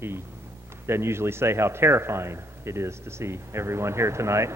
he doesn't usually say how terrifying it is to see everyone here tonight.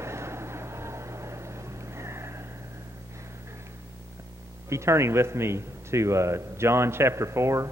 Be turning with me to uh, John chapter 4,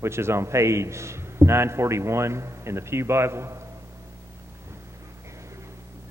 which is on page 941 in the Pew Bible.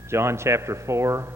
John chapter 4,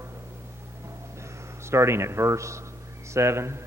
starting at verse 7.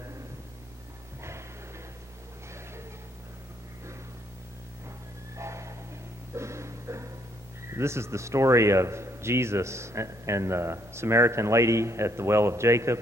This is the story of Jesus and the Samaritan lady at the well of Jacob.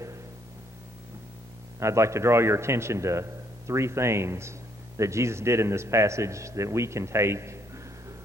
I'd like to draw your attention to three things that Jesus did in this passage that we can take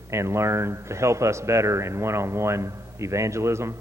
and learn to help us better in one on one evangelism.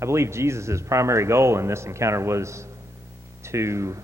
I believe Jesus' primary goal in this encounter was to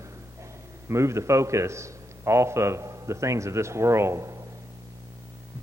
move the focus off of the things of this world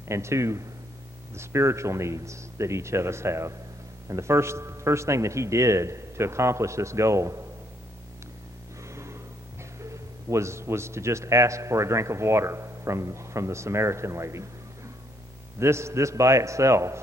and to the spiritual needs that each of us have. And the first, first thing that he did to accomplish this goal was, was to just ask for a drink of water from, from the Samaritan lady. This, this by itself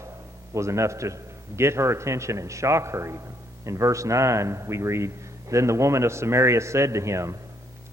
was enough to get her attention and shock her even. In verse 9, we read, Then the woman of Samaria said to him,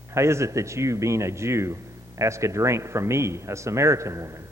How is it that you, being a Jew, ask a drink from me, a Samaritan woman?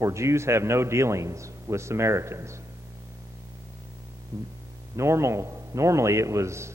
For Jews have no dealings with Samaritans. Normal, normally it was,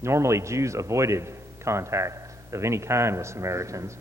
normally Jews avoided contact of any kind with Samaritans.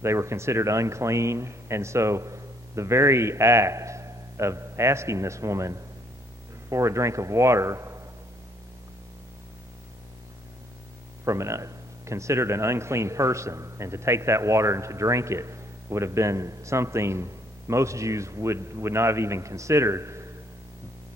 They were considered unclean, and so the very act of asking this woman for a drink of water from an considered an unclean person and to take that water and to drink it would have been something most Jews would, would not have even considered.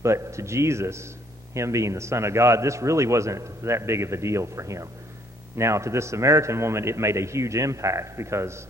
But to Jesus, him being the Son of God, this really wasn't that big of a deal for him. Now, to this Samaritan woman, it made a huge impact because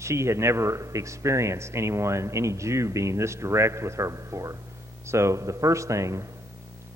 she had never experienced anyone, any Jew, being this direct with her before. So the first thing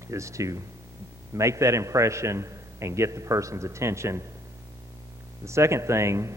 is to make that impression and get the person's attention. The second thing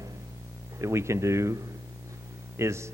that we can do is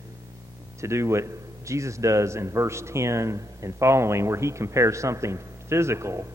to do what Jesus does in verse 10 and following, where he compares something physical,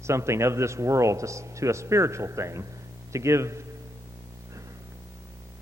something of this world, to, to a spiritual thing, to give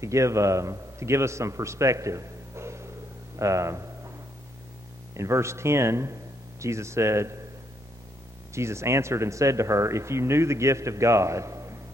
to give um, to give us some perspective. Uh, in verse 10, Jesus said, Jesus answered and said to her, If you knew the gift of God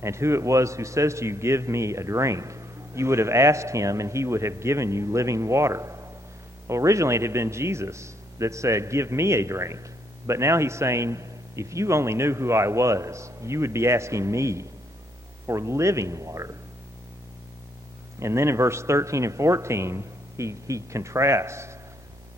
and who it was who says to you, Give me a drink, you would have asked him and he would have given you living water. Well, originally it had been Jesus that said, Give me a drink. But now he's saying, If you only knew who I was, you would be asking me for living water. And then in verse 13 and 14, he, he contrasts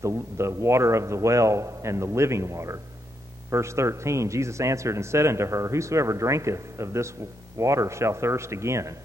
the, the water of the well and the living water. Verse 13, Jesus answered and said unto her, Whosoever drinketh of this water shall thirst again.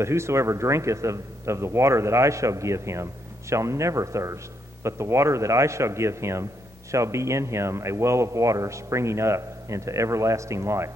But whosoever drinketh of, of the water that I shall give him shall never thirst, but the water that I shall give him shall be in him a well of water springing up into everlasting life.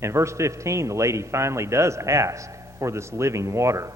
In verse 15, the lady finally does ask for this living water.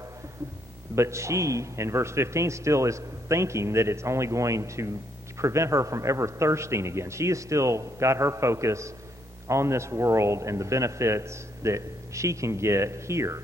But she, in verse 15, still is thinking that it's only going to prevent her from ever thirsting again. She has still got her focus on this world and the benefits that she can get here.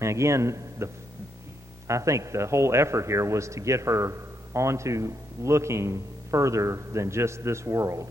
And again, the, I think the whole effort here was to get her onto looking further than just this world.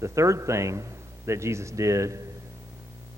The third thing that Jesus did,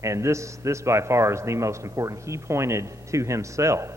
and this, this by far is the most important, he pointed to himself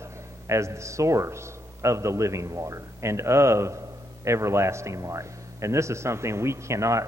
as the source of the living water and of everlasting life. And this is something we cannot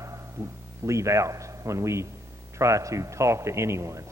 leave out when we try to talk to anyone.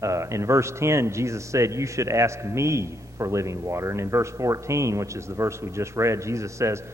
Uh, in verse 10, Jesus said, You should ask me for living water. And in verse 14, which is the verse we just read, Jesus says,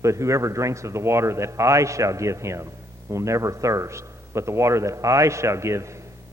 But whoever drinks of the water that I shall give him will never thirst. But the water that I shall give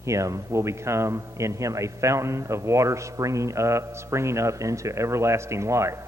him will become in him a fountain of water springing up, springing up into everlasting life.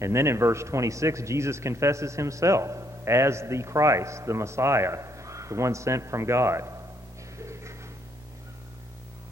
And then in verse 26, Jesus confesses himself as the Christ, the Messiah, the one sent from God.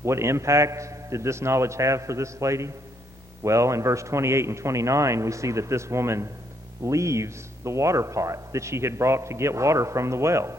What impact did this knowledge have for this lady? Well, in verse 28 and 29, we see that this woman leaves the water pot that she had brought to get water from the well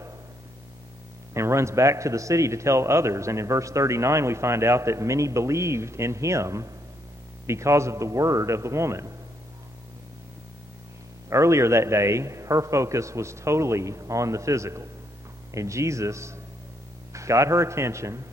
and runs back to the city to tell others. And in verse 39, we find out that many believed in him because of the word of the woman. Earlier that day, her focus was totally on the physical. And Jesus got her attention.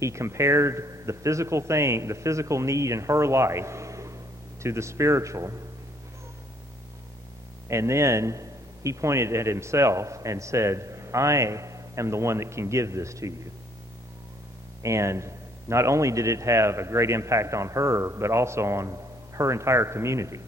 He compared the physical thing, the physical need in her life, to the spiritual. And then he pointed at himself and said, I am the one that can give this to you. And not only did it have a great impact on her, but also on her entire community.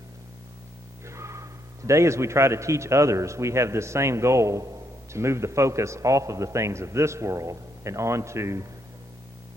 Today, as we try to teach others, we have this same goal move the focus off of the things of this world and onto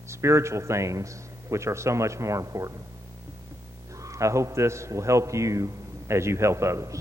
spiritual things, which are so much more important. I hope this will help you as you help others.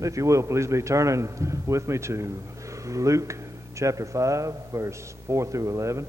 If you will, please be turning with me to Luke chapter 5, verse 4 through 11.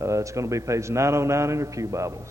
Uh, it's going to be page 909 in your Pew Bibles.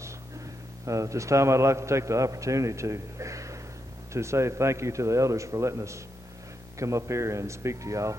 Uh, at this time, I'd like to take the opportunity to, to say thank you to the elders for letting us come up here and speak to y'all,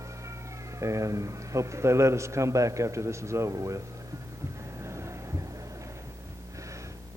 and hope that they let us come back after this is over with.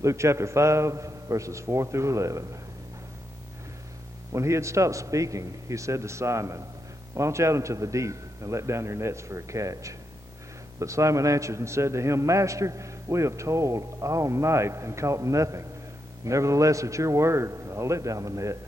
Luke chapter 5, verses 4 through 11. When he had stopped speaking, he said to Simon, Launch out into the deep and let down your nets for a catch. But Simon answered and said to him, Master, we have toiled all night and caught nothing. Nevertheless, at your word, I'll let down the net.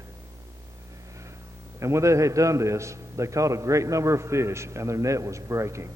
And when they had done this, they caught a great number of fish, and their net was breaking.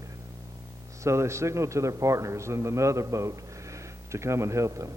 So they signaled to their partners in another boat to come and help them.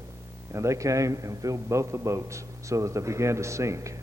And they came and filled both the boats, so that they began to sink.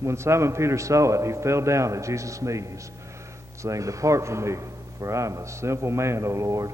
When Simon Peter saw it, he fell down at Jesus' knees, saying, Depart from me, for I am a sinful man, O Lord.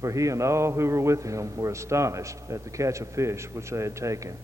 For he and all who were with him were astonished at the catch of fish which they had taken.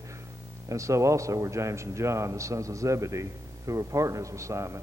And so also were James and John, the sons of Zebedee, who were partners with Simon.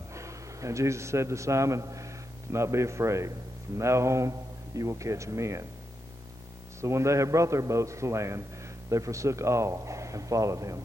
And Jesus said to Simon, Do not be afraid. From now on you will catch men. So when they had brought their boats to land, they forsook all and followed him.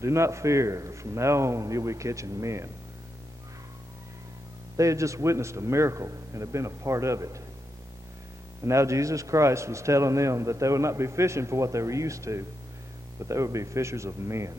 Do not fear. From now on, you'll be catching men. They had just witnessed a miracle and had been a part of it. And now Jesus Christ was telling them that they would not be fishing for what they were used to, but they would be fishers of men.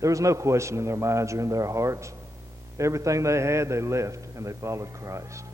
There was no question in their minds or in their hearts. Everything they had, they left, and they followed Christ.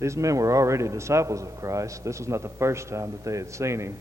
These men were already disciples of Christ. This was not the first time that they had seen him.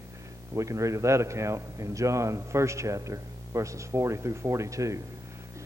We can read of that account in John, first chapter, verses 40 through 42.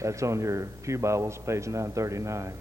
That's on your Pew Bibles, page 939.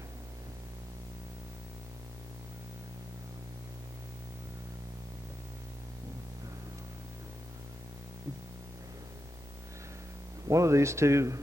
One of these two,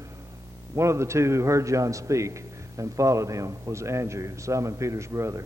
one of the two who heard John speak and followed him was Andrew, Simon Peter's brother.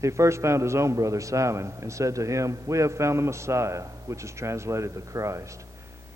He first found his own brother Simon and said to him, We have found the Messiah, which is translated the Christ.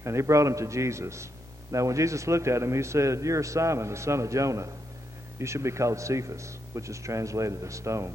And he brought him to Jesus. Now, when Jesus looked at him, he said, You're Simon, the son of Jonah. You should be called Cephas, which is translated a stone.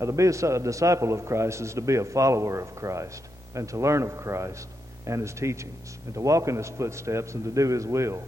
Now, to be a disciple of Christ is to be a follower of Christ and to learn of Christ and his teachings and to walk in his footsteps and to do his will.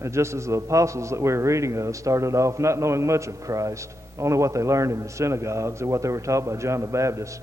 And just as the apostles that we're reading of started off not knowing much of Christ, only what they learned in the synagogues or what they were taught by John the Baptist,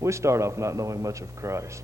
we start off not knowing much of Christ.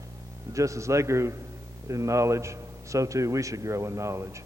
Just as they grew in knowledge, so too we should grow in knowledge.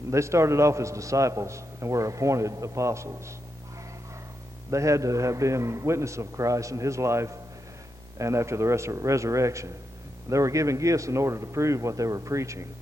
They started off as disciples and were appointed apostles. They had to have been witness of Christ in his life and after the resur- resurrection. They were given gifts in order to prove what they were preaching.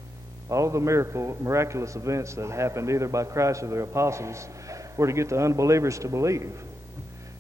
All of the miracle, miraculous events that happened either by Christ or the apostles were to get the unbelievers to believe.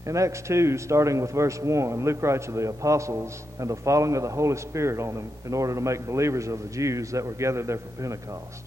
In Acts 2, starting with verse 1, Luke writes of the apostles and the falling of the Holy Spirit on them in order to make believers of the Jews that were gathered there for Pentecost.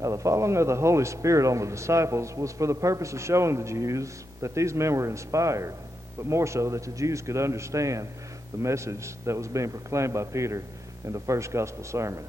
Now, the falling of the Holy Spirit on the disciples was for the purpose of showing the Jews that these men were inspired, but more so that the Jews could understand the message that was being proclaimed by Peter in the first gospel sermon.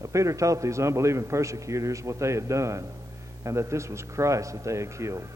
Now, Peter taught these unbelieving persecutors what they had done, and that this was Christ that they had killed.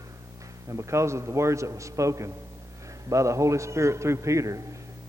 And because of the words that were spoken by the Holy Spirit through Peter,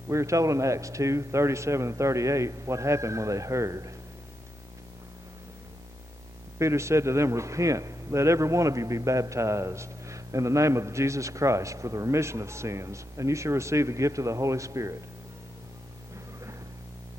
we are told in Acts 2 37 and 38 what happened when they heard. Peter said to them, Repent, let every one of you be baptized in the name of Jesus Christ for the remission of sins, and you shall receive the gift of the Holy Spirit.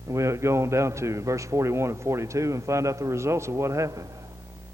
And we go on down to verse 41 and 42 and find out the results of what happened.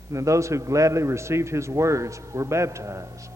And those who gladly received his words were baptized.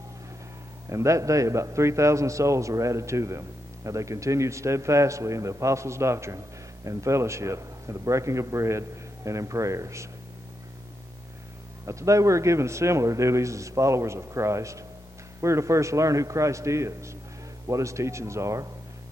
And that day about 3,000 souls were added to them. And they continued steadfastly in the apostles' doctrine and fellowship and the breaking of bread and in prayers. Now, today we're given similar duties as followers of Christ. We're to first learn who Christ is, what his teachings are,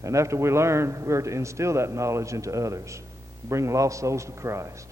and after we learn, we're to instill that knowledge into others, bring lost souls to Christ.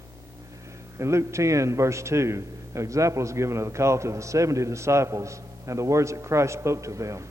In Luke 10, verse 2, an example is given of the call to the 70 disciples and the words that Christ spoke to them.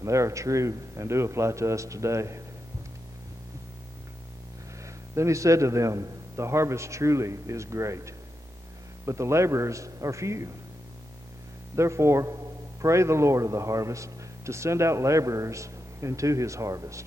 And they are true and do apply to us today. Then he said to them, The harvest truly is great, but the laborers are few. Therefore, pray the Lord of the harvest to send out laborers into his harvest.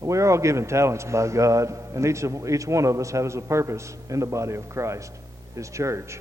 We are all given talents by God, and each, of, each one of us has a purpose in the body of Christ, his church.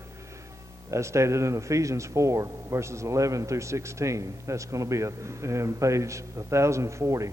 As stated in Ephesians 4, verses 11 through 16. That's going to be a, in page 1040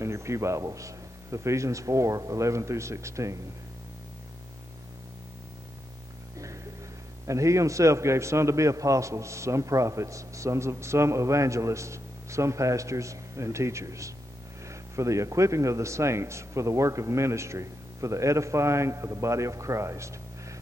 in your Pew Bibles. Ephesians 4, 11 through 16. And he himself gave some to be apostles, some prophets, some, some evangelists, some pastors and teachers, for the equipping of the saints, for the work of ministry, for the edifying of the body of Christ,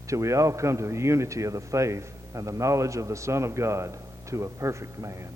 till we all come to the unity of the faith and the knowledge of the Son of God, to a perfect man,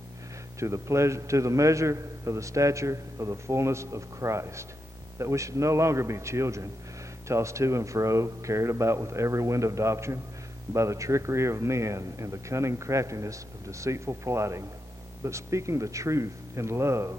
to the, pleasure, to the measure of the stature of the fullness of Christ, that we should no longer be children, tossed to and fro, carried about with every wind of doctrine, by the trickery of men and the cunning craftiness of deceitful plotting but speaking the truth in love,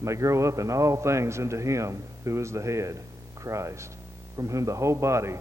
may grow up in all things into him who is the head, Christ, from whom the whole body,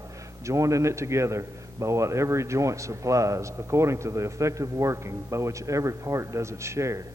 joined in it together by what every joint supplies, according to the effective working by which every part does its share,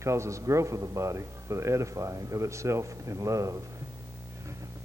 causes growth of the body for the edifying of itself in love.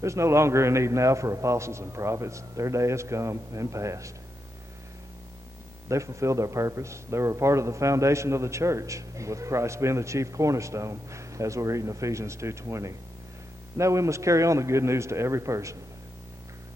There's no longer a need now for apostles and prophets. Their day has come and passed. They fulfilled their purpose. They were part of the foundation of the church, with Christ being the chief cornerstone, as we read in Ephesians 2.20. Now we must carry on the good news to every person.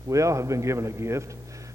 We all have been given a gift,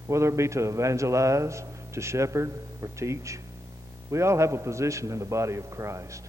whether it be to evangelize, to shepherd, or teach. We all have a position in the body of Christ.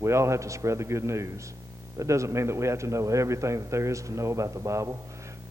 We all have to spread the good news. That doesn't mean that we have to know everything that there is to know about the Bible,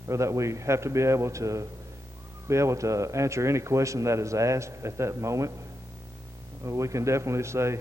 or that we have to be able to be able to answer any question that is asked at that moment, uh, we can definitely say,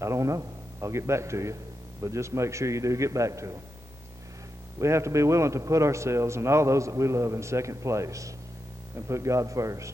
I don't know. I'll get back to you. But just make sure you do get back to them. We have to be willing to put ourselves and all those that we love in second place and put God first.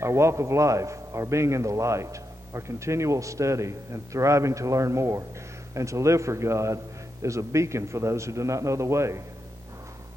Our walk of life, our being in the light, our continual study and thriving to learn more and to live for God is a beacon for those who do not know the way.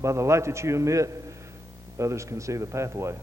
By the light that you emit, others can see the pathway.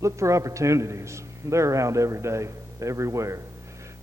Look for opportunities. They're around every day, everywhere.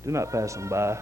Do not pass them by.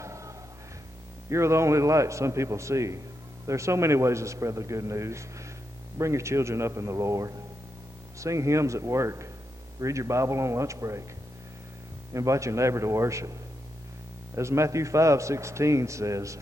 You're the only light some people see. There are so many ways to spread the good news. Bring your children up in the Lord. Sing hymns at work. Read your Bible on lunch break. Invite your neighbor to worship. As Matthew 5 16 says,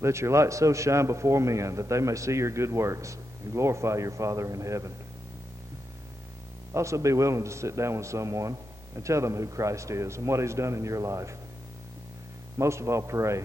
let your light so shine before men that they may see your good works and glorify your Father in heaven. Also, be willing to sit down with someone and tell them who Christ is and what He's done in your life. Most of all, pray.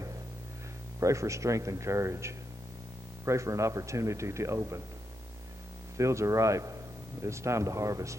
Pray for strength and courage. Pray for an opportunity to open. Fields are ripe. It's time to harvest.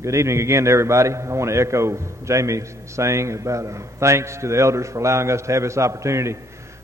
Good evening again to everybody. I want to echo Jamie's saying about uh, thanks to the elders for allowing us to have this opportunity.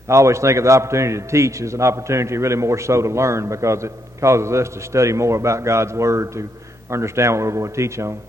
I always think of the opportunity to teach as an opportunity really more so to learn because it causes us to study more about God's Word to understand what we're going to teach on.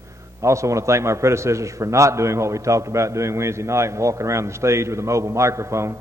I also want to thank my predecessors for not doing what we talked about doing Wednesday night and walking around the stage with a mobile microphone,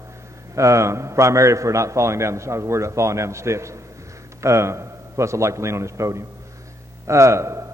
uh, primarily for not falling down the I was worried about falling down the steps. Uh, plus, I'd like to lean on this podium. Uh,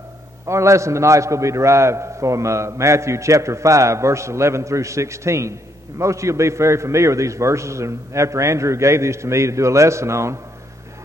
our lesson tonight is going to be derived from uh, Matthew chapter 5, verses 11 through 16. Most of you will be very familiar with these verses, and after Andrew gave these to me to do a lesson on,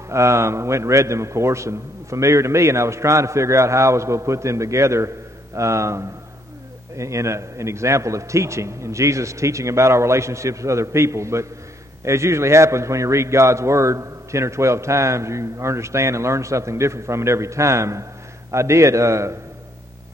um, I went and read them, of course, and familiar to me, and I was trying to figure out how I was going to put them together um, in a, an example of teaching, and Jesus teaching about our relationships with other people. But as usually happens when you read God's Word 10 or 12 times, you understand and learn something different from it every time. I did uh,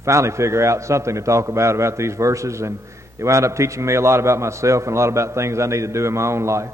finally figure out something to talk about about these verses, and it wound up teaching me a lot about myself and a lot about things I need to do in my own life.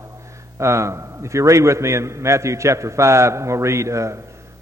Uh, if you read with me in Matthew chapter 5, and we'll read uh,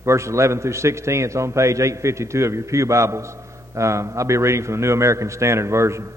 verses 11 through 16, it's on page 852 of your Pew Bibles. Um, I'll be reading from the New American Standard Version.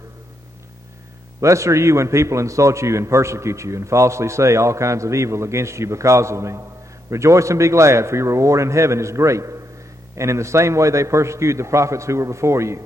Blessed are you when people insult you and persecute you and falsely say all kinds of evil against you because of me. Rejoice and be glad, for your reward in heaven is great. And in the same way they persecuted the prophets who were before you.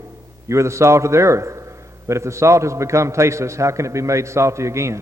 You are the salt of the earth. But if the salt has become tasteless, how can it be made salty again?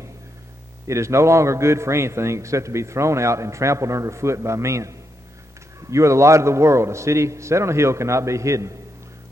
It is no longer good for anything except to be thrown out and trampled underfoot by men. You are the light of the world. A city set on a hill cannot be hidden.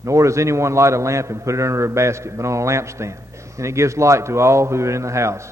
Nor does anyone light a lamp and put it under a basket, but on a lampstand, and it gives light to all who are in the house.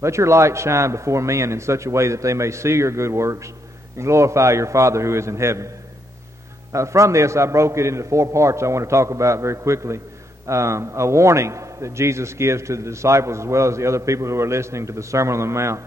Let your light shine before men in such a way that they may see your good works and glorify your Father who is in heaven. Uh, from this, I broke it into four parts I want to talk about very quickly. Um, a warning that Jesus gives to the disciples as well as the other people who are listening to the Sermon on the Mount.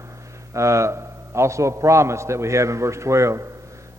Uh, also, a promise that we have in verse 12.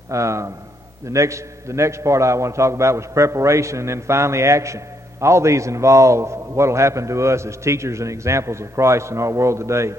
Um, the next, the next part I want to talk about was preparation and then finally action. All these involve what will happen to us as teachers and examples of Christ in our world today.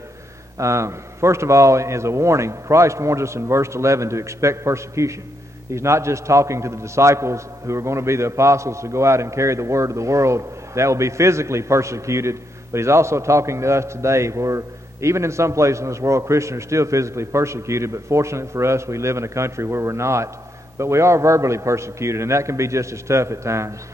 Um, first of all, as a warning, Christ warns us in verse 11 to expect persecution. He's not just talking to the disciples who are going to be the apostles to go out and carry the word of the world that will be physically persecuted, but he's also talking to us today where even in some places in this world, Christians are still physically persecuted, but fortunately for us, we live in a country where we're not. But we are verbally persecuted, and that can be just as tough at times.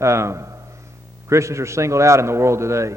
Um, Christians are singled out in the world today.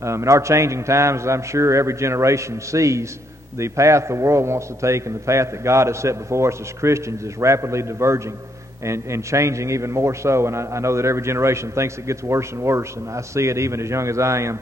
Um, in our changing times, I'm sure every generation sees the path the world wants to take and the path that God has set before us as Christians is rapidly diverging and, and changing even more so. And I, I know that every generation thinks it gets worse and worse, and I see it even as young as I am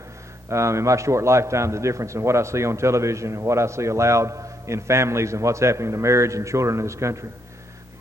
um, in my short lifetime, the difference in what I see on television and what I see allowed in families and what's happening to marriage and children in this country.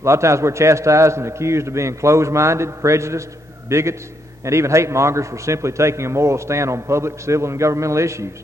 A lot of times we're chastised and accused of being closed-minded, prejudiced, bigots, and even hate mongers for simply taking a moral stand on public, civil, and governmental issues.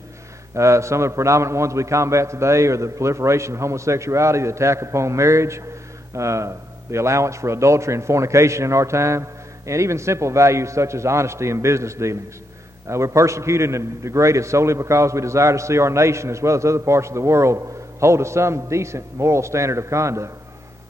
Uh, some of the predominant ones we combat today are the proliferation of homosexuality, the attack upon marriage, uh, the allowance for adultery and fornication in our time, and even simple values such as honesty in business dealings. Uh, we're persecuted and degraded solely because we desire to see our nation, as well as other parts of the world, hold to some decent moral standard of conduct.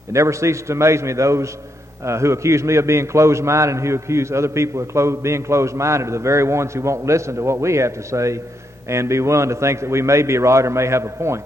It never ceases to amaze me those uh, who accuse me of being closed-minded and who accuse other people of clo- being closed-minded are the very ones who won't listen to what we have to say and be willing to think that we may be right or may have a point.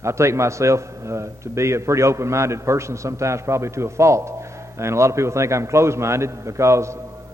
I take myself uh, to be a pretty open-minded person, sometimes probably to a fault. And a lot of people think I'm closed-minded because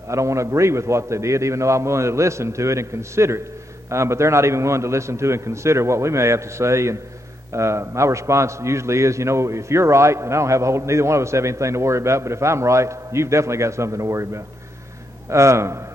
I don't want to agree with what they did, even though I'm willing to listen to it and consider it. Um, but they're not even willing to listen to and consider what we may have to say. And uh, my response usually is, you know, if you're right, and I don't have a whole, neither one of us have anything to worry about, but if I'm right, you've definitely got something to worry about. Um,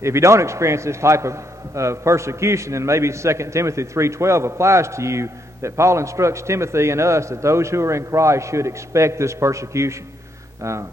if you don't experience this type of uh, persecution, and maybe 2 Timothy 3.12 applies to you, that Paul instructs Timothy and us that those who are in Christ should expect this persecution. Um,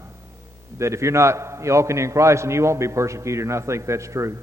that if you're not walking in Christ, then you won't be persecuted, and I think that's true.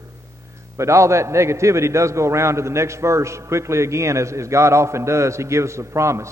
But all that negativity does go around to the next verse quickly again, as, as God often does. He gives us a promise.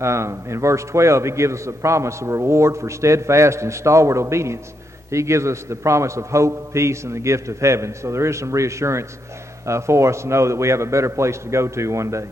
Um, in verse 12, he gives us a promise, a reward for steadfast and stalwart obedience. He gives us the promise of hope, peace, and the gift of heaven. So there is some reassurance uh, for us to know that we have a better place to go to one day.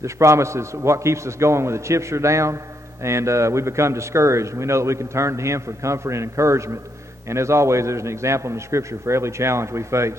This promise is what keeps us going when the chips are down and uh, we become discouraged. We know that we can turn to Him for comfort and encouragement. And as always, there's an example in the Scripture for every challenge we face.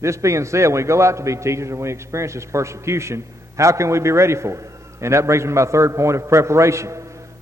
This being said, when we go out to be teachers and we experience this persecution, how can we be ready for it? And that brings me to my third point of preparation.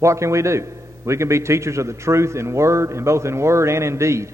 What can we do? We can be teachers of the truth in word, in both in word and in deed.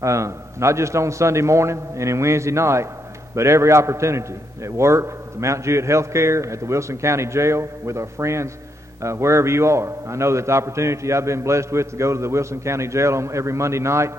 Uh, not just on Sunday morning and in Wednesday night, but every opportunity at work, at the Mount Juliet Healthcare, at the Wilson County Jail, with our friends, uh, wherever you are. I know that the opportunity I've been blessed with to go to the Wilson County Jail on every Monday night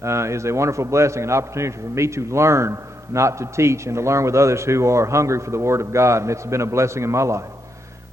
uh, is a wonderful blessing, an opportunity for me to learn, not to teach, and to learn with others who are hungry for the Word of God. And it's been a blessing in my life.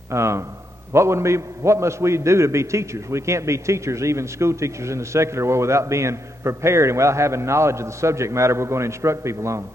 Um, what, would we, what must we do to be teachers? We can't be teachers, even school teachers in the secular world, without being prepared and without having knowledge of the subject matter we're going to instruct people on.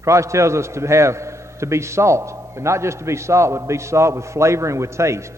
Christ tells us to have to be salt, but not just to be salt, but be salt with flavor and with taste.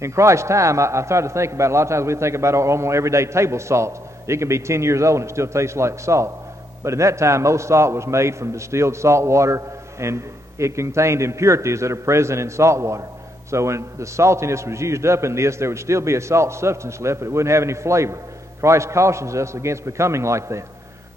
In Christ's time, I, I try to think about, it. a lot of times we think about our almost everyday table salt. It can be 10 years old and it still tastes like salt. But in that time, most salt was made from distilled salt water, and it contained impurities that are present in salt water. So when the saltiness was used up in this, there would still be a salt substance left, but it wouldn't have any flavor. Christ cautions us against becoming like that.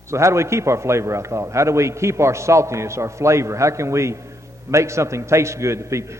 So how do we keep our flavor, I thought? How do we keep our saltiness, our flavor? How can we make something taste good to people?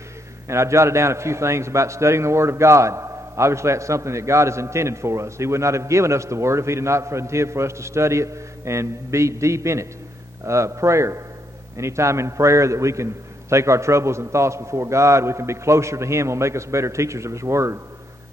And I jotted down a few things about studying the Word of God. Obviously, that's something that God has intended for us. He would not have given us the Word if He did not intend for us to study it and be deep in it. Uh, prayer. Anytime in prayer that we can take our troubles and thoughts before God, we can be closer to Him, will make us better teachers of His Word.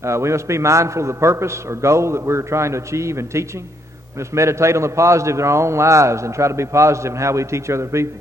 Uh, we must be mindful of the purpose or goal that we're trying to achieve in teaching. We must meditate on the positive in our own lives and try to be positive in how we teach other people.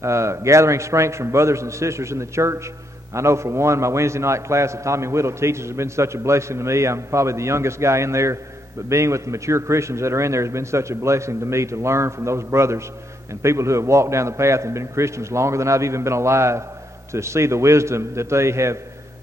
Uh, gathering strength from brothers and sisters in the church I know for one, my Wednesday night class that Tommy Whittle teaches has been such a blessing to me. I'm probably the youngest guy in there, but being with the mature Christians that are in there has been such a blessing to me to learn from those brothers and people who have walked down the path and been Christians longer than I've even been alive to see the wisdom that they have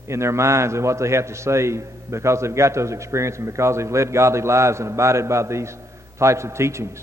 in their minds and what they have to say because they've got those experiences and because they've led godly lives and abided by these types of teachings.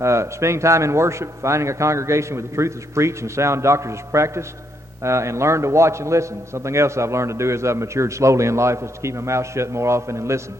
Uh, spending time in worship, finding a congregation where the truth is preached and sound doctrine is practiced, uh, and learn to watch and listen. Something else I've learned to do as I've matured slowly in life is to keep my mouth shut more often and listen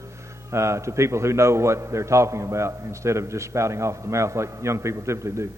uh, to people who know what they're talking about instead of just spouting off the mouth like young people typically do.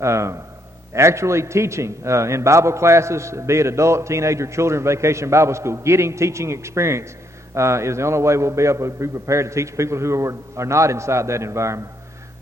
Um, actually teaching uh, in Bible classes, be it adult, teenager, children, vacation Bible school, getting teaching experience uh, is the only way we'll be able to be prepared to teach people who are, are not inside that environment.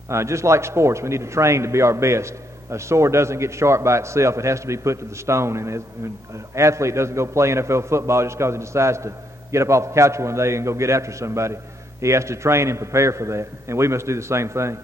Uh, just like sports, we need to train to be our best a sword doesn't get sharp by itself. It has to be put to the stone. And, an athlete doesn't go play NFL football just because he decides to get up off the couch one day and go get after somebody. He has to train and prepare for that. And we must do the same thing.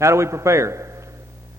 How do we prepare?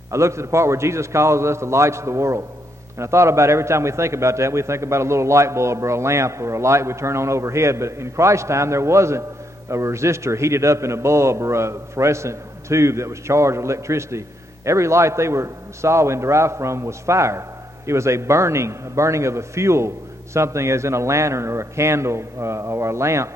I looked at the part where Jesus calls us the lights of the world. And I thought about every time we think about that, we think about a little light bulb or a lamp or a light we turn on overhead. But in Christ's time, there wasn't a resistor heated up in a bulb or a fluorescent tube that was charged with electricity. Every light they were saw and derived from was fire. It was a burning, a burning of a fuel, something as in a lantern or a candle uh, or a lamp.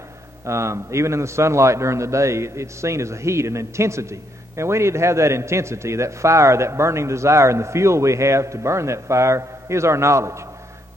Um, even in the sunlight during the day, it's seen as a heat, an intensity. And we need to have that intensity, that fire, that burning desire. And the fuel we have to burn that fire is our knowledge.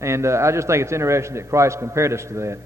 And uh, I just think it's interesting that Christ compared us to that.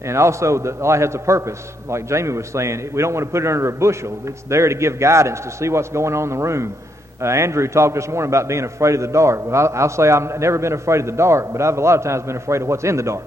And also, the light has a purpose. Like Jamie was saying, we don't want to put it under a bushel. It's there to give guidance, to see what's going on in the room. Uh, Andrew talked this morning about being afraid of the dark. Well, I'll, I'll, say I've never been afraid of the dark, but I've a lot of times been afraid of what's in the dark.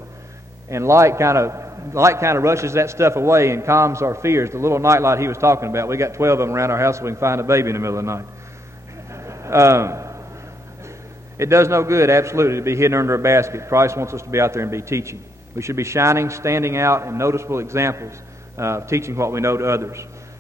And light kind of light kind of rushes that stuff away and calms our fears. The little night light he was talking about, we got 12 of them around our house so we can find a baby in the middle of the night. Um, it does no good, absolutely, to be hidden under a basket. Christ wants us to be out there and be teaching. We should be shining, standing out, and noticeable examples uh, of teaching what we know to others.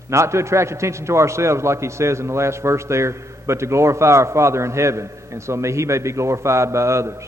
Not to attract attention to ourselves, like he says in the last verse there, but to glorify our Father in heaven, and so may He may be glorified by others.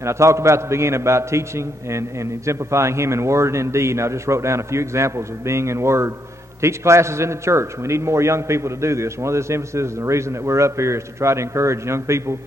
And I talked about the beginning about teaching and, and exemplifying Him in word and in deed, and I just wrote down a few examples of being in word. Teach classes in the church. We need more young people to do this. One of this emphasis and the reason that we're up here is to try to encourage young people,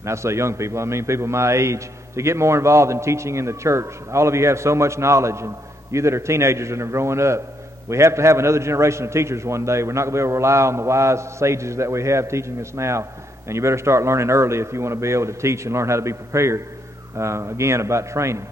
and I say young people, I mean people my age, to get more involved in teaching in the church. All of you have so much knowledge, and you that are teenagers and are growing up, we have to have another generation of teachers one day. We're not going to be able to rely on the wise sages that we have teaching us now. And you better start learning early if you want to be able to teach and learn how to be prepared, uh, again, about training.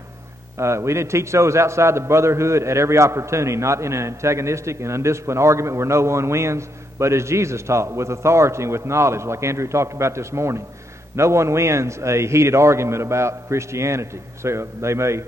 Uh, we need to teach those outside the brotherhood at every opportunity, not in an antagonistic and undisciplined argument where no one wins, but as Jesus taught, with authority and with knowledge, like Andrew talked about this morning. No one wins a heated argument about Christianity. So they may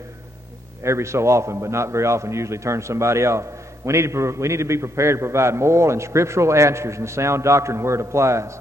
every so often, but not very often, usually turn somebody off. We need, to, we need to be prepared to provide moral and scriptural answers and sound doctrine where it applies.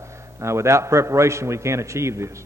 Uh, without preparation, we can't achieve this.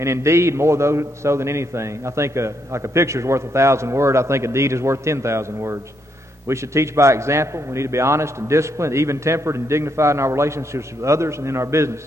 And indeed, more though, so than anything, I think a, like a picture is worth a thousand words. I think a deed is worth 10,000 words. We should teach by example. We need to be honest and disciplined, even tempered and dignified in our relationships with others and in our business.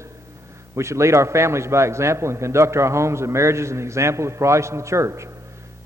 We should lead our families by example and conduct our homes and marriages in the example of Christ and the church.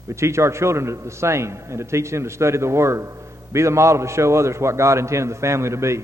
We teach our children the same and to teach them to study the Word. Be the model to show others what God intended the family to be.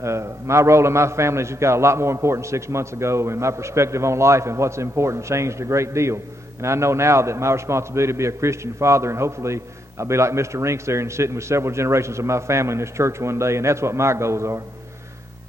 Uh, my role in my family has got a lot more important six months ago, and my perspective on life and what's important changed a great deal. And I know now that my responsibility to be a Christian father, and hopefully I'll be like Mr. Rinks there and sitting with several generations of my family in this church one day, and that's what my goals are.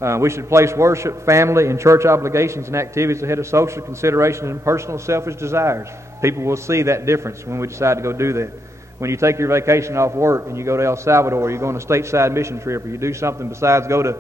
Uh, we should place worship, family, and church obligations and activities ahead of social considerations and personal selfish desires. People will see that difference when we decide to go do that when you take your vacation off work and you go to El Salvador, or you go on a stateside mission trip, or you do something besides go to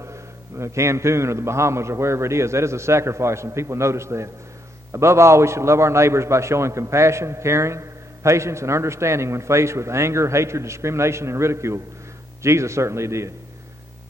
Uh, Cancun or the Bahamas or wherever it is, that is a sacrifice, and people notice that. Above all, we should love our neighbors by showing compassion, caring, patience, and understanding when faced with anger, hatred, discrimination, and ridicule. Jesus certainly did.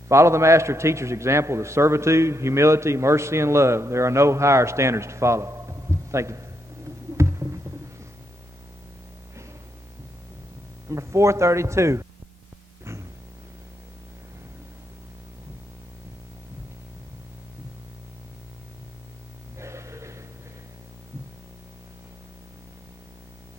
Follow the master teacher's example of servitude, humility, mercy, and love. There are no higher standards to follow. Thank you. Number 432.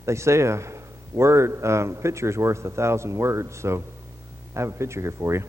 They say a word, um, picture is worth a thousand words, so I have a picture here for you.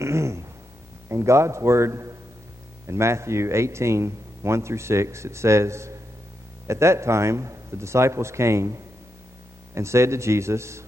in God's Word, in Matthew 18, 1 through 6, it says, At that time, the disciples came and said to Jesus,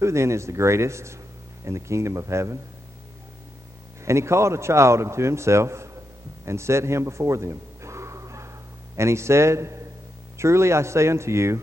Who then is the greatest in the kingdom of heaven? And he called a child unto himself and set him before them. And he said, Truly I say unto you,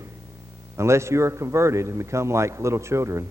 unless you are converted and become like little children,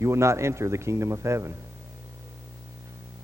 you will not enter the kingdom of heaven.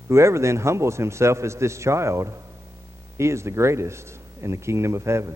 Whoever then humbles himself as this child, he is the greatest in the kingdom of heaven.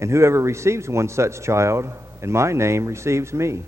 And whoever receives one such child and my name receives me.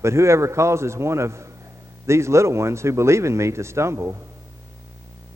But whoever causes one of these little ones who believe in me to stumble,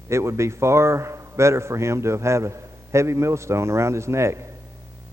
it would be far better for him to have had a heavy millstone around his neck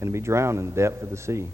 and to be drowned in the depth of the sea.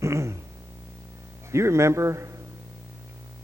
Do you remember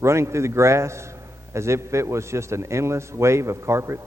running through the grass as if it was just an endless wave of carpet?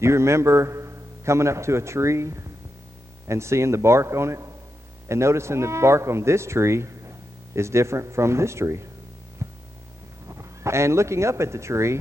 Do you remember coming up to a tree and seeing the bark on it and noticing the bark on this tree is different from this tree. And looking up at the tree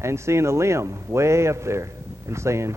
and seeing a limb way up there and saying,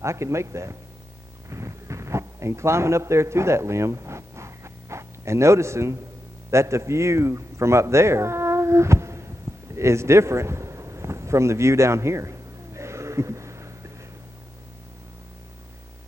I could make that. And climbing up there to that limb and noticing that the view from up there is different from the view down here.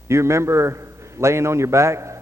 you remember laying on your back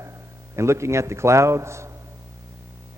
and looking at the clouds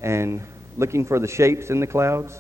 and looking for the shapes in the clouds?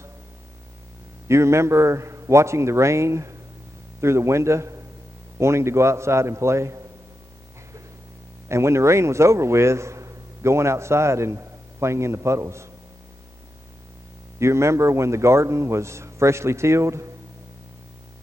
You remember watching the rain through the window, wanting to go outside and play? And when the rain was over with, going outside and playing in the puddles. You remember when the garden was freshly tilled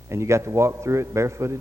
and you got to walk through it barefooted?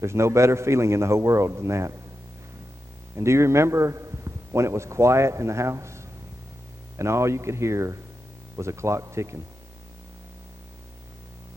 There's no better feeling in the whole world than that. And do you remember when it was quiet in the house and all you could hear was a clock ticking?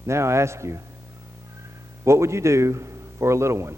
Now I ask you, what would you do for a little one?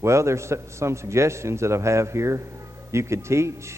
Well, there's some suggestions that I have here. You could teach.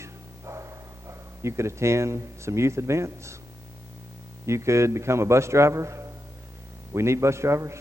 You could attend some youth events. You could become a bus driver. We need bus drivers.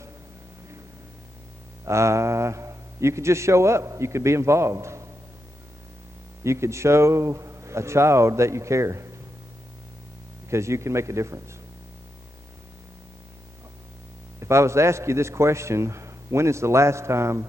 Uh, you could just show up. You could be involved. You could show a child that you care because you can make a difference. If I was to ask you this question, when is the last time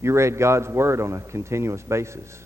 you read God's Word on a continuous basis?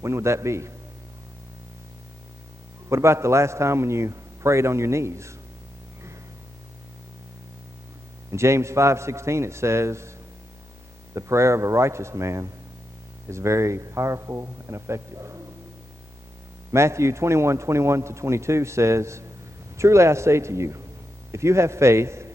When would that be? What about the last time when you prayed on your knees? In James 5:16 it says, the prayer of a righteous man is very powerful and effective. Matthew 21 21 to 22 says, Truly I say to you, if you have faith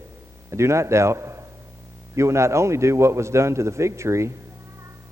and do not doubt, you will not only do what was done to the fig tree,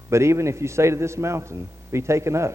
but even if you say to this mountain, Be taken up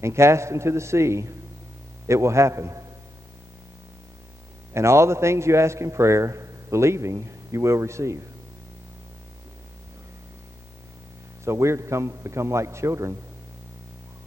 and cast into the sea, it will happen. And all the things you ask in prayer, believing, you will receive. So we're to come, become like children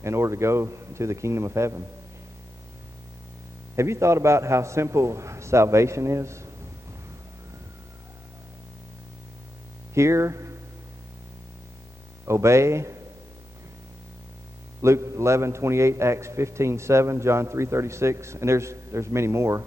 in order to go to the kingdom of heaven. Have you thought about how simple salvation is? Hear, obey. Luke 11, 28, Acts 15, 7, John 3, 36, and there's, there's many more.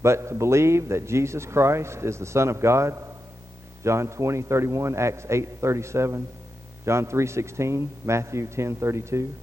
But to believe that Jesus Christ is the Son of God, John 20, 31, Acts 8, 37, John 3, 16, Matthew 10, 32.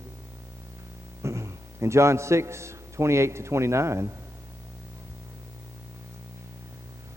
In John 6, 28 to 29,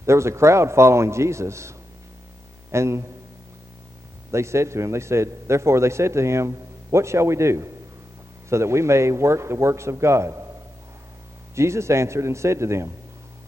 there was a crowd following Jesus, and they said to him, they said, therefore they said to him, What shall we do so that we may work the works of God? Jesus answered and said to them,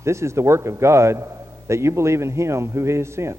This is the work of God, that you believe in him who he has sent.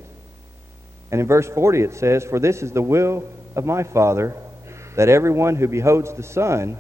And in verse 40 it says, For this is the will of my Father, that everyone who beholds the Son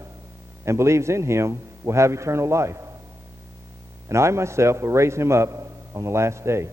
and believes in him will have eternal life. And I myself will raise him up on the last day.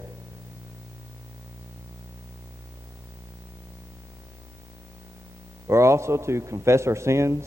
Or also to confess our sins,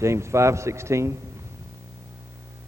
James 5:16,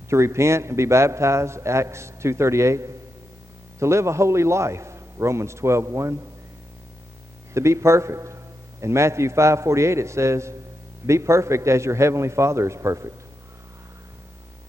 to repent and be baptized, Acts 2:38, to live a holy life, Romans 12:1, to be perfect. In Matthew 5:48 it says, "Be perfect as your heavenly Father is perfect."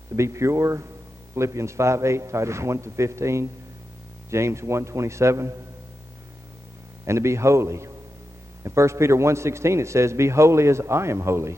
To be pure, Philippians 5:8, Titus 1 to 15, James 1:27, and to be holy. In 1 Peter 1:16 it says, "Be holy as I am holy."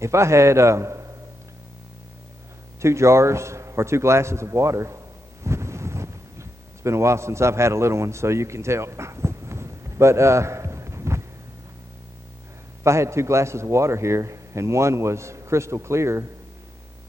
If I had um, two jars or two glasses of water it's been a while since I've had a little one, so you can tell. But uh, if I had two glasses of water here, and one was crystal clear,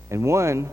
and one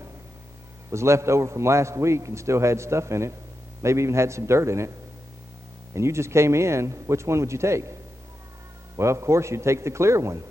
was left over from last week and still had stuff in it, maybe even had some dirt in it, and you just came in, which one would you take? Well, of course, you'd take the clear one.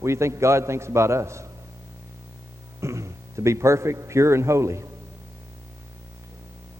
What do you think God thinks about us? to be perfect, pure, and holy.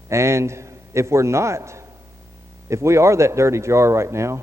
And if we're not, if we are that dirty jar right now,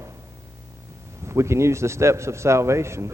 we can use the steps of salvation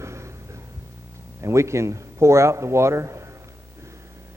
and we can pour out the water.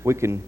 We can,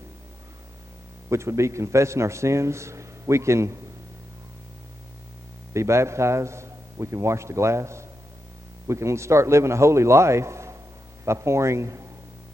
which would be confessing our sins. We can be baptized. We can wash the glass. We can start living a holy life by pouring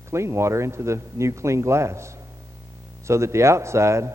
clean water into the new clean glass so that the outside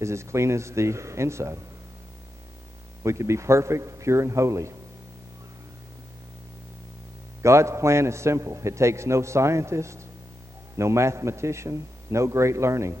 is as clean as the inside. We could be perfect, pure, and holy. God's plan is simple. It takes no scientist, no mathematician, no great learning.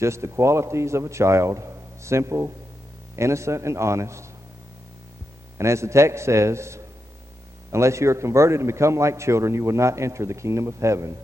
Just the qualities of a child, simple, innocent, and honest. And as the text says, unless you are converted and become like children, you will not enter the kingdom of heaven.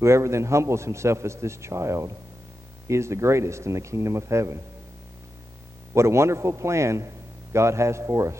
Whoever then humbles himself as this child he is the greatest in the kingdom of heaven. What a wonderful plan God has for us.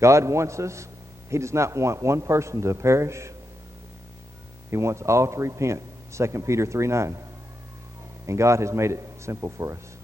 God wants us, He does not want one person to perish. He wants all to repent. 2 Peter 3 9. And God has made it simple for us.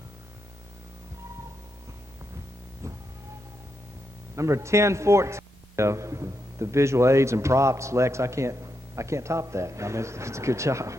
Number 10, 14. the visual aids and props, Lex, I can't, I can't top that. I mean, it's, it's a good job.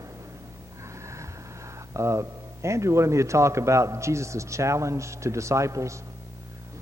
Uh, Andrew wanted me to talk about Jesus' challenge to disciples.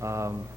Um,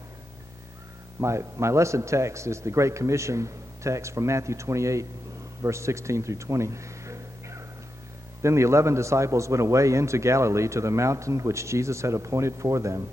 my, my lesson text is the Great Commission text from Matthew 28, verse 16 through 20. Then the eleven disciples went away into Galilee to the mountain which Jesus had appointed for them.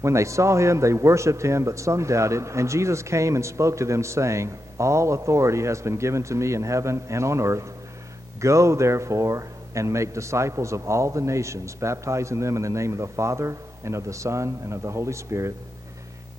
When they saw him, they worshipped him, but some doubted. And Jesus came and spoke to them, saying, All authority has been given to me in heaven and on earth. Go, therefore, and make disciples of all the nations, baptizing them in the name of the Father, and of the Son, and of the Holy Spirit,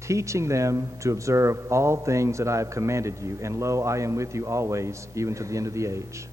teaching them to observe all things that I have commanded you. And lo, I am with you always, even to the end of the age.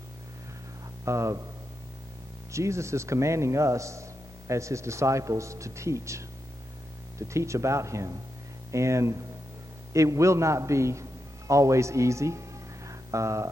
Uh, Jesus is commanding us as his disciples to teach, to teach about him. And it will not be always easy. Uh,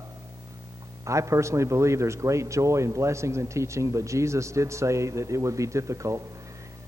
I personally believe there's great joy and blessings in teaching, but Jesus did say that it would be difficult.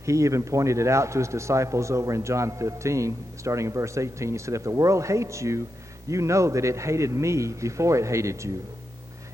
He even pointed it out to his disciples over in John 15, starting in verse 18. He said, If the world hates you, you know that it hated me before it hated you.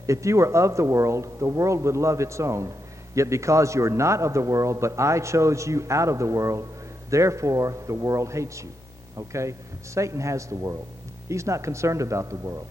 If you were of the world, the world would love its own. Yet because you are not of the world, but I chose you out of the world, therefore the world hates you. Okay? Satan has the world. He's not concerned about the world.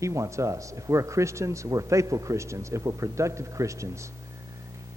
He wants us. If we're Christians, if we're faithful Christians, if we're productive Christians,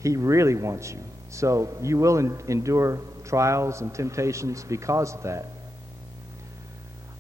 he really wants you. So you will en- endure trials and temptations because of that.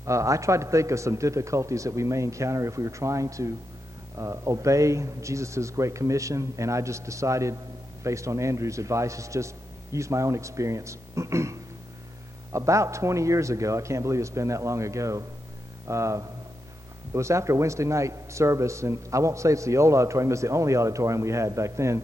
Uh, I tried to think of some difficulties that we may encounter if we were trying to uh, obey Jesus' Great Commission, and I just decided, based on Andrew's advice, is just use my own experience. About 20 years ago, I can't believe it's been that long ago, uh, it was after a Wednesday night service, and I won't say it's the old auditorium, it's the only auditorium we had back then.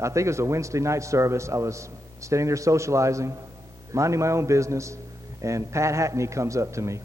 I think it was a Wednesday night service. I was standing there socializing, minding my own business, and Pat Hackney comes up to me,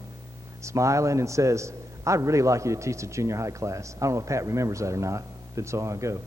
smiling, and says, I'd really like you to teach the junior high class. I don't know if Pat remembers that or not. It's been so long ago.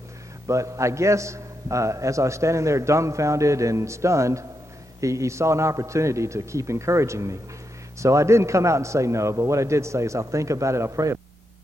But I guess uh, as I was standing there dumbfounded and stunned, he, he saw an opportunity to keep encouraging me. So I didn't come out and say no, but what I did say is I'll think about it, I'll pray about